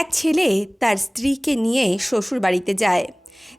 এক ছেলে তার স্ত্রীকে নিয়ে শ্বশুর বাড়িতে যায়।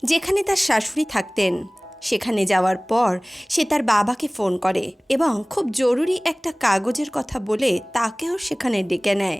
যেখানে তার শাশুড়ি থাকতেন। সেখানে যাওয়ার পর সে তার বাবাকে ফোন করে এবং খুব জরুরি একটা কাগজের কথা বলে তাকেও সেখানে ডেকে নেয়।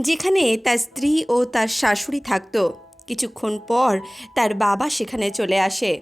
যেখানে তার স্ত্রী ও তার শাশুড়ি থাকতো। কিছুক্ষণ পর তার বাবা সেখানে চলে আসে।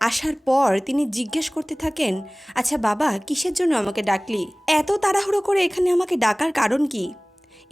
আসার পর তিনি জিজ্ঞেস করতে থাকেন আচ্ছা বাবা, কিসের জন্য আমাকে ডাকলি? এত তাড়াহুড়ো করে এখানে আমাকে ডাকার কারণ কি?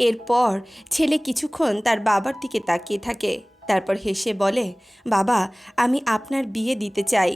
এরপর ছেলে কিছুক্ষণ তার বাবার দিকে তাকিয়ে থাকে। তারপর হেসে বলে বাবা আমি আপনার বিয়ে দিতে চাই।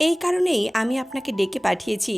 এই কারণেই আমি আপনাকে ডেকে পাঠিয়েছি।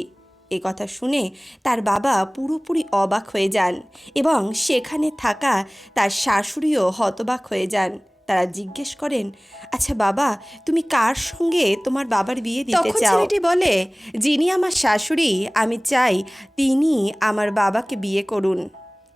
এ কথা শুনে তার বাবা পুরোপুরি অবাক হয়ে যান এবং সেখানে থাকা তার শাশুড়িও হতবাক হয়ে যান। তারা জিজ্ঞেস করেন আচ্ছা বাবা তুমি কার সঙ্গে তোমার বাবার বিয়ে দিতে চাও? ছেলেটি বলে যিনি আমার শাশুড়ি আমি চাই তিনি আমার বাবাকে বিয়ে করুন।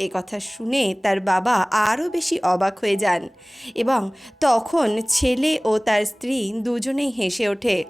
এ কথা শুনে তার বাবা আরও বেশি অবাক হয়ে যান এবং তখন ছেলে ও তার স্ত্রী দুজনেই হেসে ওঠে,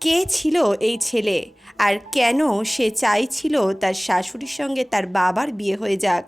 কে ছিল এই ছেলে? আর কেন সে চাইছিল তার শাশুড়ির সঙ্গে তার বাবার বিয়ে হয়ে যাক?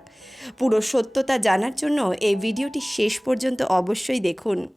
পুরো সত্যতা জানার জন্য এই ভিডিওটি শেষ পর্যন্ত অবশ্যই দেখুন।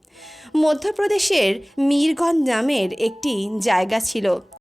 মধ্যপ্রদেশের মীরগঞ্জ নামের একটি জায়গা ছিল।